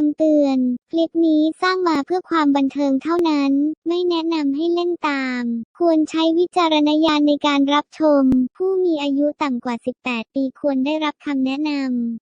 คำเตือน คลิปนี้สร้างมาเพื่อความบันเทิงเท่านั้น ไม่แนะนำให้เล่นตาม ควรใช้วิจารณญาณในการรับชม ผู้มีอายุต่ำกว่า 18 ปีควรได้รับคำแนะนำ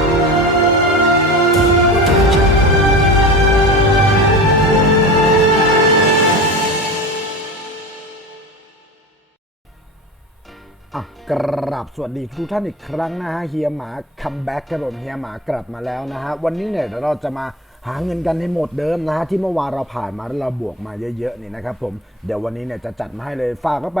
วัสดีทุกท่านอีกครั้งนะฮะเฮียหมาคัมแบ็กครับผมเฮียหมากลับมาแล้วนะฮะวันนี้เนี่ยเดี๋ยวเราจะมาหาเงินกันในโหมดเดิมนะฮะที่เมื่อวานเราผ่านมาแล้วเราบวกมาเยอะๆนี่นะครับผมเดี๋ยววันนี้เนี่ยจะจัดมาให้เลยฝากเข้าไป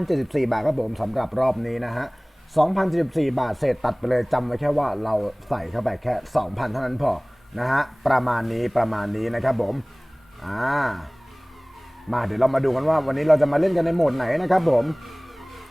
2,074 บาทครับผมสำหรับรอบนี้นะฮะ2,074 บาทเศษตัดไปเลยจำไว้แค่ว่าเราใส่เข้าไปแค่ 2,000 เท่านั้นพอนะฮะประมาณนี้ประมาณนี้นะครับผมอ่ามาเดี๋ยวเรามาดูกันว่าวันนี้เราจะมาเล่นกันในโหมดไหนนะครับผม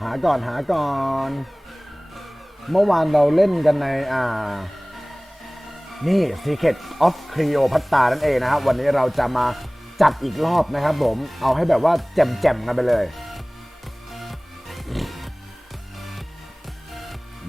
หาก่อนหาก่อน เมื่อวานเราเล่นกันในอ่า นี่ Secret of Cleopatra นั่นเองนะครับ วันนี้เราจะมาจัดอีกรอบนะครับผม เอาให้แบบว่าแจ่มๆกันไปเลย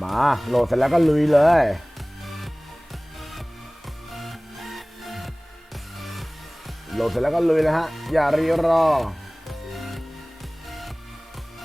มาโหลดเสร็จแล้วก็ลุยเลยโหลดเสร็จแล้วก็ลุยเลยฮะ อย่ารีรอ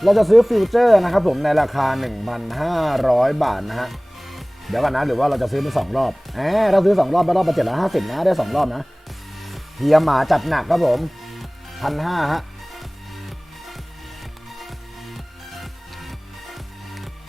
เราจะซื้อฟิวเจอร์นะครับผมในราคา 1,500 บาทนะฮะ เดี๋ยวกันนะหรือว่าเราจะซื้อเป็นสองรอบแหมเราซื้อสองรอบไปรอบละเจ็ดร้อยห้าสิบนะได้สองรอบนะเฮียหมาจัดหนักครับผมพันห้าฮะ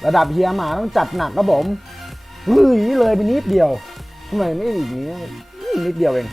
ระดับเฮียหมาต้องจัดหนักครับผมเฮ้ยเลยไปนิดเดียวทำไมไม่อีกนี้นิดเดียวเอง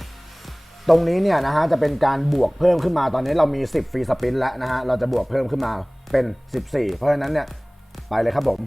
ตรงนี้เนี่ยนะฮะจะเป็นการบวกเพิ่มขึ้นมาตอนนี้เรามี 10ฟรีสปินแล้วนะฮะเราจะบวกเพิ่มขึ้นมา เป็น 14 เพราะฉะนั้นเนี่ย ไปเลยครับผม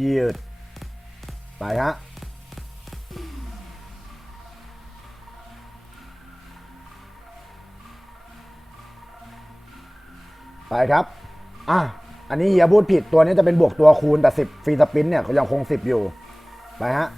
ยืด ไปฮะไปครับ อะ อันนี้เฮียพูดผิดตัวนี้จะเป็นบวกตัวคูณแต่ 10ฟรีสปินเนี่ยยังคง 10 อยู่ ไปฮะ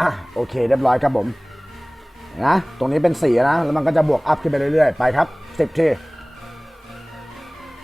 อะ โอเค เรียบร้อยครับผม นะ ตรงนี้เป็นสีนะ แล้วมันก็จะบวกอัพขึ้นไปเรื่อยๆ ไปครับสิบที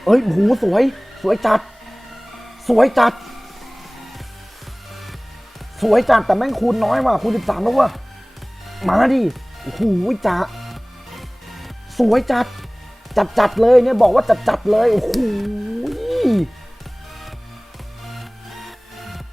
เอ้ยหูสวย สวยจัด สวยจัด สวยจัด แต่แม่งคูณน้อยว่ะคูณสิบสามแล้วว่ะมาดิโอ้โหจ้าสวยจัด จัดจัดเลยเนี่ยบอกว่าจัดจัดเลยโอ้โห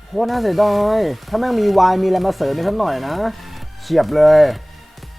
โคตรน่าเสียดายถ้าแม่งมีวายมีอะไรมาเสริมอีกสักหน่อยนะเฉียบเลย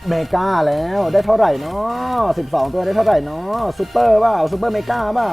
เมกาแล้วได้เท่าไหร่เนาะ12 ตัวได้เท่าไหร่เนาะซูเปอร์เปล่าซูเปอร์เมกาเปล่า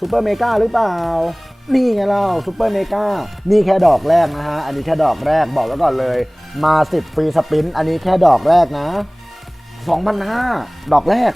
ซูเปอร์เมกาหรือเปล่า นี่ไงเราซูเปอร์เมกานี่แค่ดอกแรกนะฮะ อันนี้แค่ดอกแรกบอกไว้ก่อนเลย มา 10ฟรีสปิน อันนี้แค่ดอกแรกนะ2,500ดอกแรก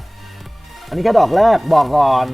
อันนี้แค่ดอกแรกบอกก่อน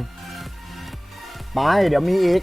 ไป เดี๋ยวมีอีก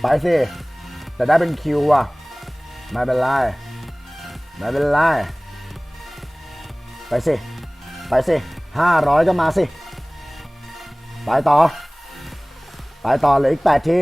ไปสิแต่ได้เป็นคิวอะ ไม่เป็นไร ไม่เป็นไร ไปสิ ไปสิห้าร้อยก็มาสิ ไปต่อ ไปต่อเหลืออีกแปดที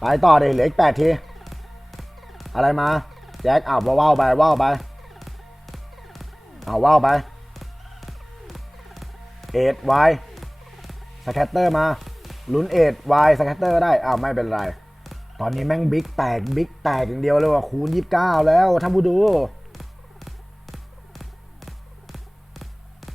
ไปต่อดีเหลืออีกแปดที อะไรมา แจ็คอ้าวว่าวไปว่าวไปอ้าวว่าวไป เอ็ดไวสแคตเตอร์มาลุ้นเอ็ดไวสแคตเตอร์ได้อ้าวไม่เป็นไร ตอนนี้แม่งบิ๊กแตกบิ๊กแตกอย่างเดียวเลยว่ะคูณยี่สิบเก้าแล้วท่านผู้ดู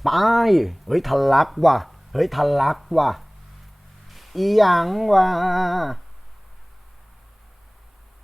ไปเฮ้ยทะลักว่ะเฮ้ยทะลักว่ะอีหยังว่ะ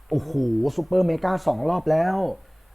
โอ้โหซูเปอร์เมกาสองรอบแล้ว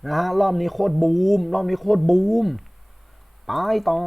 นะฮะรอบนี้โคตรบูม รอบนี้โคตรบูม ไปต่อ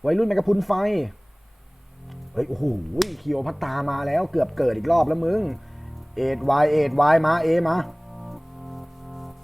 ไวรุ่นแมกกาพุนไฟ เฮ้ยโอ้โหคิโอพัตตามาแล้วเกือบเกิดอีกรอบแล้วมึงเอ็ดวายเอ็ดวายมาเอมา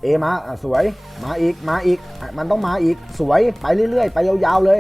เอมาอะสวยมาอีกมาอีกมันต้องมาอีกสวยไปเรื่อยๆ ไปยาวๆเลย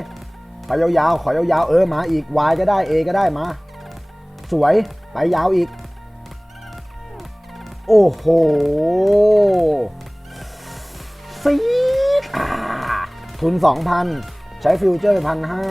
ไปยาวๆขอยาวๆเออมาอีกวายก็ได้เอก็ได้มา สวยไปยาวอีก โอ้โหซีดทุน2,000ใช้ฟิวเจอร์พันห้า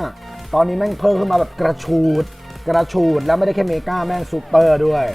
ตอนนี้แม่งเพิ่มขึ้นมาแบบกระชูด กระชูดแล้วไม่ได้แค่เมกาแม่งซูเปอร์ด้วย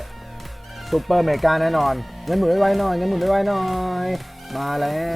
ซูเปอร์เมกาแน่นอนเงินหมุนไว้หน่อยเงินหมุนไว้หน่อย มาแล้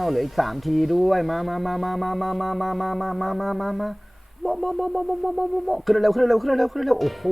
วเหลืออีกสามทีด้วยมามามามามามามามามามามามามามาโมโมโมโมโมโมโมโมโมขึ้นเร็วขึ้นเร็วขึ้นเร็วขึ้นเร็วโอ้โห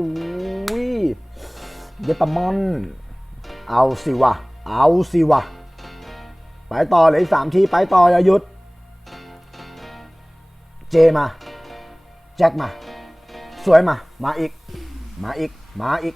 เยตามอน เอาสิวะเอาสิวะไปต่อเหลยสามทีไปต่ออย่าหยุด เจมา แจ็คมา สวยมา มาอีก มาอีก มาอีก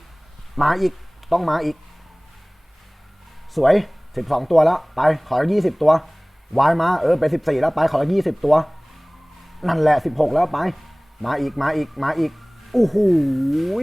มาอีก ต้องมาอีก สวย 12 ตัวแล้ว ไป ขอยี่สิบตัว วายมา เออ ไป 14 แล้ว ไป ขอยี่สิบตัว นั่นแหละ 16 แล้ว ไป มาอีก มาอีก มาอีกโอ้โห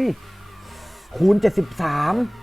ยคูณ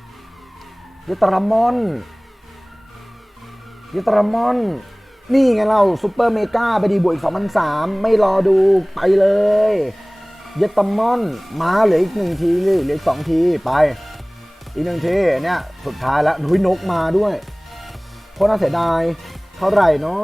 73ยตรามอนยตรามอน นี่ไงเราซูเปอร์เมกาไปดีบวกอีก2,003ไม่รอดูไปเลยยตมอนมาเหลืออีกหนึ่งทีเหลืออีกสองทีไป อีกหนึ่งทีเนี่ยสุดท้ายแล้วหุยนกมาด้วยโคตรน่าเสียดายเท่าไหร่เนา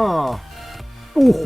ะโอ้โห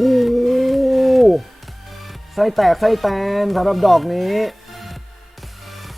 ไส้แตกไส้แตนสำหรับดอกนี้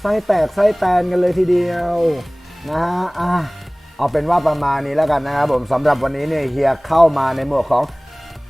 ไส้แตกไส้แตนกันเลยทีเดียว นะฮะอะ เอาเป็นว่าประมาณนี้แล้วกันนะครับผมสำหรับวันนี้เนี่ยเฮียเข้ามาในหมวดของ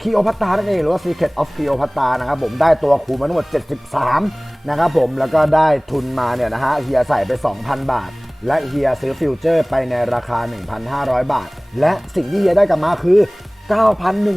คีโอพัตตานั่นเองหรือว่า Secret of Cleopatra นะครับผมได้ตัวคูมาทั้งหมด 73 นะครับผมแล้วก็ได้ทุนมาเนี่ยนะฮะเฮียใส่ไป 2,000 บาท และเฮียซื้อฟิวเจอร์ไปในราคา 1,500 บาท และสิ่งที่เฮียได้กลับมาคือ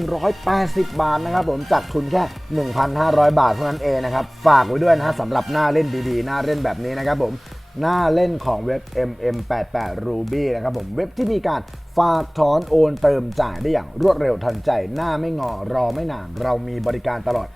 9,180 บาทนะครับผมจากทุนแค่ 1,500 บาทเท่านั้นเองนะครับ ฝากไว้ด้วยนะฮะสำหรับหน้าเล่นดีๆ หน้าเล่นแบบนี้นะครับผม หน้าเล่นของเว็บ MM88 Ruby นะครับผมเว็บที่มีการฝากถอนโอนเติมจ่ายได้อย่างรวดเร็วทันใจ หน้าไม่งอรอไม่นาน เรามีบริการตลอด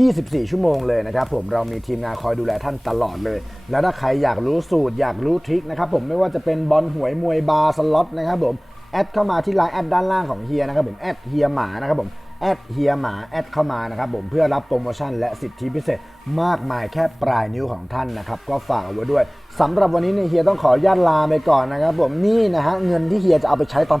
24 ชั่วโมงเลยนะครับผมเรามีทีมงานคอยดูแลท่านตลอดเลย แล้วถ้าใครอยากรู้สูตรอยากรู้ทริคนะครับผมไม่ว่าจะเป็นบอลหวยมวยบาร์สล็อตนะครับผมแอดเข้ามาที่ไลน์แอดด้านล่างของเฮียนะครับผมแอดเฮียหมานะครับผม แอดเฮียหมาแอดเข้ามานะครับผมเพื่อรับโปรโมชั่นและสิทธิพิเศษมากมายแค่ปลายนิ้วของท่านนะครับ ก็ฝากเอาไว้ด้วยสำหรับวันนี้เนี่ยเฮียต้องขอญาตลาไปก่อนนะครับผมนี่นะฮะเงินที่เฮียจะเอาไปใช้ตอน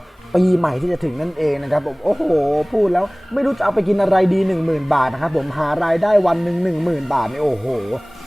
ปีใหม่ที่จะถึงนั่นเองนะครับผมโอ้โห พูดแล้วไม่รู้จะเอาไปกินอะไรดี 10,000 บาทนะครับผมหารายได้วันหนึ่ง10,000 บาทนี่โอ้โห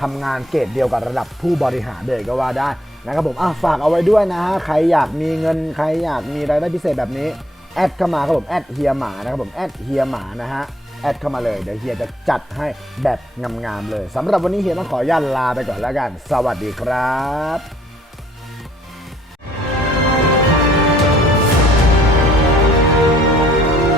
ทำงานเกรดเดียวกับระดับผู้บริหารเลยก็ว่าได้นะครับผมอะฝากเอาไว้ด้วยนะฮะใครอยากมีเงินใครอยากมีรายได้พิเศษแบบนี้ แอดเข้ามาครับผมแอดเฮียหมานะครับผมแอดเฮียหมานะฮะแอดเข้ามาเลยเดี๋ยวเฮียจะจัดให้แบบงามๆเลยสำหรับวันนี้เฮียต้องขออนุญาตลาไปก่อนแล้วกัน สวัสดีครับ